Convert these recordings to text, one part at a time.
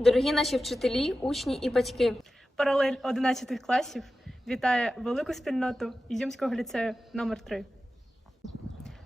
Дорогі наші вчителі, учні і батьки. Паралель 11 класів вітає велику спільноту Ізюмського ліцею номер 3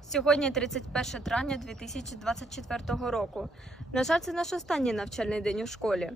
Сьогодні 31 травня 2024 року. На жаль, це наш останній навчальний день у школі.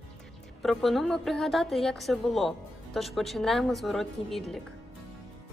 Пропонуємо пригадати, як все було. Тож починаємо зворотній відлік.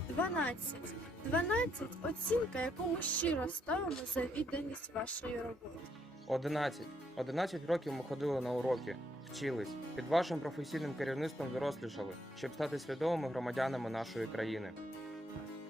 12. 12 – оцінка, яку ми щиро ставимо за відданість вашої роботи. 11. 11 років ми ходили на уроки, вчились, під вашим професійним керівництвом дорослішали, щоб стати свідомими громадянами нашої країни.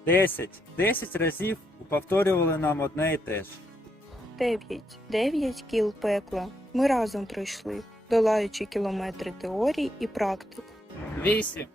10. 10 разів повторювали нам одне і те ж. Дев'ять. Дев'ять кіл пекла. Ми разом пройшли, долаючи кілометри теорій і практик. Вісім.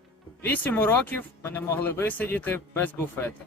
Вісім уроків ми не могли висидіти без буфета.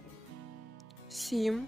Сім.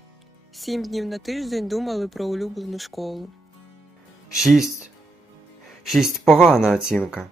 Сім днів на тиждень думали про улюблену школу. Шість. Шість погана оцінка.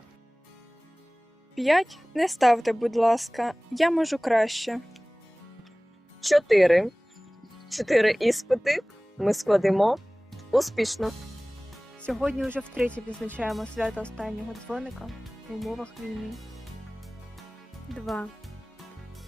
П'ять. Не ставте, будь ласка, я можу краще. Чотири. Чотири іспити ми складемо успішно. Сьогодні вже втретє відзначаємо свято останнього дзвоника в умовах війни. Два.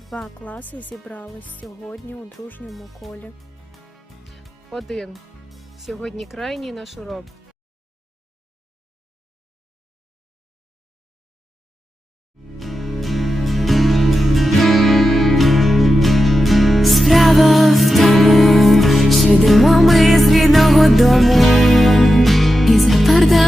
Два класи зібрались сьогодні у дружньому колі. Один. Сьогодні крайній наш урок.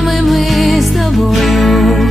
За ми з тобою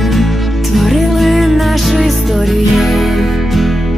творили нашу історію,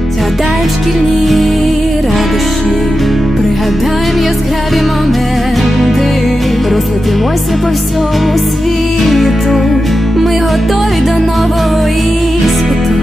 згадаєм шкільні радощі, пригадаєм яскраві моменти, розлетимося по всьому світу. Ми готові до нового іспиту,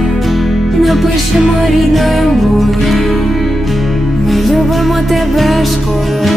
напишемо рідною мовою. Ми любимо тебе, школа.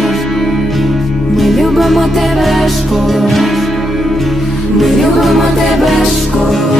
Ми любимо тебе, школа. Ми любимо тебе, школа.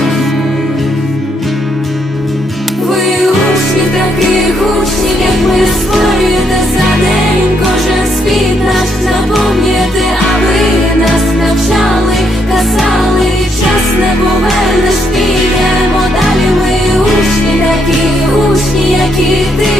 Ви учні таких учнів, як ми створюєте за день кожен світ наш наповнюєте, а ви нас навчали, казали, час не повернеш, підемо далі. Ми учні такі, учні, які тижнями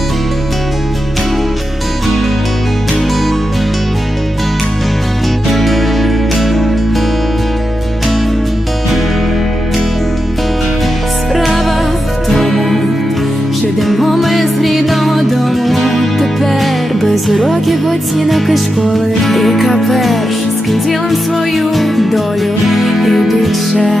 оцінок і школи. І каперш з ким свою долю і більше.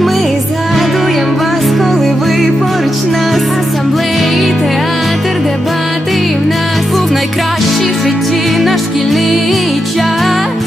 Ми згадуємо вас, коли ви поруч нас. Асамблеї, театр, дебати і в нас був найкращий в житті наш шкільний час.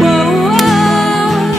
Воу-воу.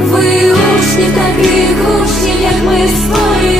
Ви учні таких учнів, як ми створюєте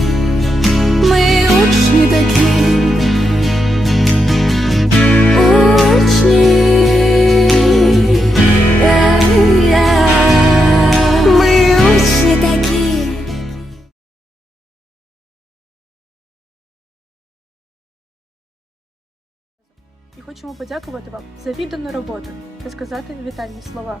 хочемо подякувати вам за віддану роботу та сказати вітальні слова.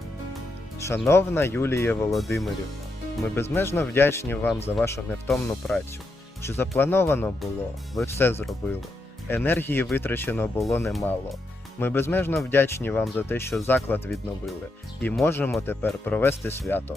Шановна Юлія Володимирівна, ми безмежно вдячні вам за вашу невтомну працю. Що заплановано було, ви все зробили. Енергії витрачено було немало. Ми безмежно вдячні вам за те, що заклад відновили, і можемо тепер провести свято.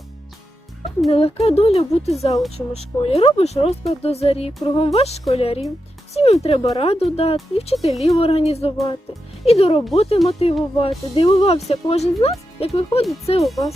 Нелегка доля бути заучим у школі. Робиш розклад до зарі, кругом вас школярів. Всім їм треба раду дати, і вчителів організувати, і до роботи мотивувати. Дивувався кожен з нас, як виходить це у вас.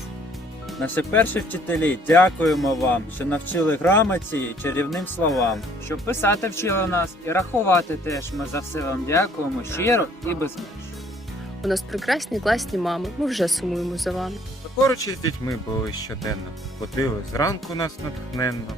Наші перші вчителі, дякуємо вам, що навчили грамоті і чарівним словам. Щоб писати вчили нас і рахувати теж. Ми за все вам дякуємо щиро і без меж. У нас прекрасні класні мами. Ми вже сумуємо за вами. Ми поруч із дітьми були щоденно, ходили зранку нас натхненно.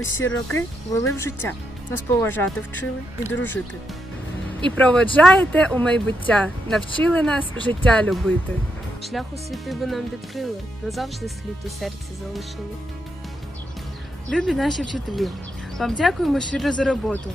Усі роки вели в життя, нас поважати вчили і дружити. І проводжаєте у майбуття, навчили нас життя любити. Шлях у світи ви нам відкрили, назавжди слід у серці залишили. Любі наші вчителі, вам дякуємо щиро за роботу.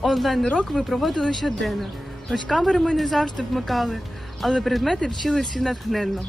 Онлайн урок ви проводили щоденно. Хоч камери ми не завжди вмикали, але предмети вчили всі натхненно.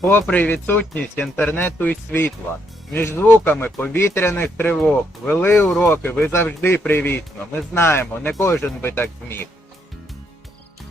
Попри відсутність інтернету і світла, між звуками повітряних тривог, вели уроки, ви завжди привітно. Ми знаємо, не кожен би так зміг.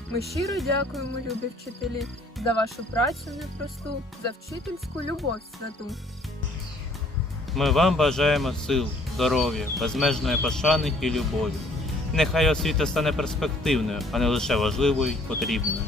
Ми щиро дякуємо, любі вчителі, за вашу працю непросту, за вчительську любов святу. Ми вам бажаємо сил, здоров'я, безмежної пошани і любові. Нехай освіта стане перспективною, а не лише важливою й потрібною.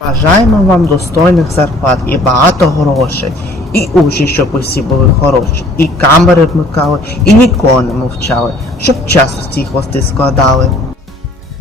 Бажаємо вам достойних зарплат і багато грошей, і учні, щоб усі були хороші, і камери вмикали, і нікого не мовчали, щоб час усі хвости складали.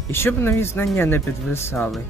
І щоб нові знання не підвисали.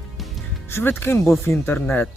Швидким був інтернет.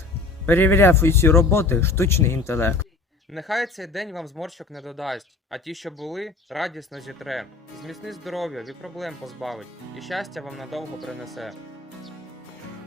Перевіряв усі роботи штучний інтелект. Нехай цей день вам зморщок не додасть, а ті, що були, радісно зітре. Зміцни здоров'я, від проблем позбавить, і щастя вам надовго принесе.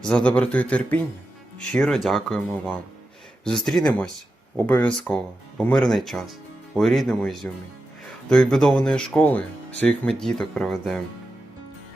За доброту і терпіння щиро дякуємо вам. Зустрінемось обов'язково у мирний час у рідному Ізюмі. До відбудованої школи своїх ми діток проведемо.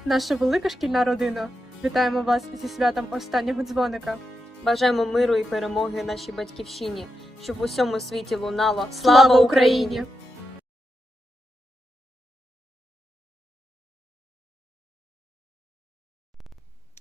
Наша велика шкільна родина. Вітаємо вас зі святом останнього дзвоника. Бажаємо миру і перемоги нашій батьківщині, щоб в усьому світі лунало Слава Україні!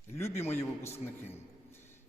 Любі мої випускники,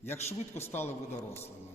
як швидко стали ви дорослими,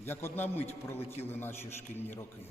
як одна мить пролетіли наші шкільні роки.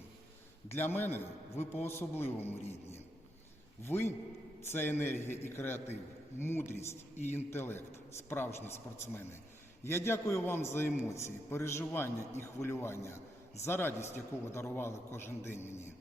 Для мене ви по-особливому рідні. Ви це енергія і креатив, мудрість і інтелект, справжні спортсмени. Я дякую вам за емоції, переживання і хвилювання, за радість, яку ви дарували кожен день мені.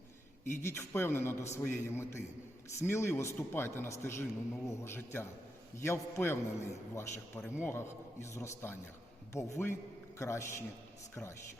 Ідіть впевнено до своєї мети, сміливо ступайте на стежину нового життя. Я впевнений в ваших перемогах і зростаннях, бо ви кращі з кращих.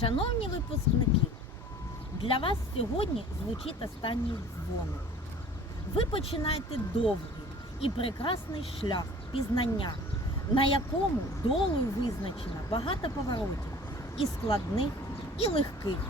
Шановні випускники, для вас сьогодні звучить останній дзвоник. Ви починаєте довгий і прекрасний шлях пізнання, на якому долею визначено багато поворотів і складних, і легких.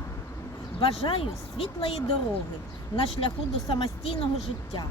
Бажаю світлої дороги на шляху до самостійного життя,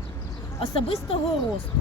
особистого росту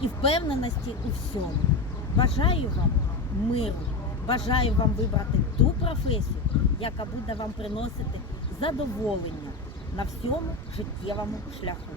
і впевненості у всьому. Бажаю вам миру, бажаю вам вибрати ту професію, яка буде вам приносити задоволення на всьому життєвому шляху.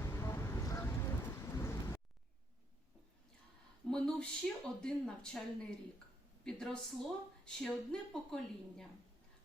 Минув ще один навчальний рік. Підросло ще одне покоління.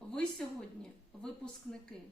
Ви сьогодні випускники.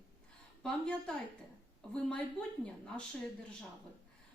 Пам'ятайте, ви майбутнє нашої держави.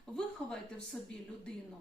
Виховайте в собі людину,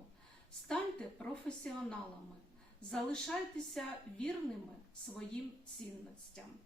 станьте професіоналами, залишайтеся вірними своїм цінностям.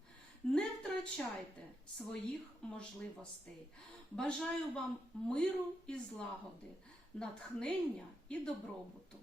Не втрачайте своїх можливостей. Бажаю вам миру і злагоди, натхнення і добробуту.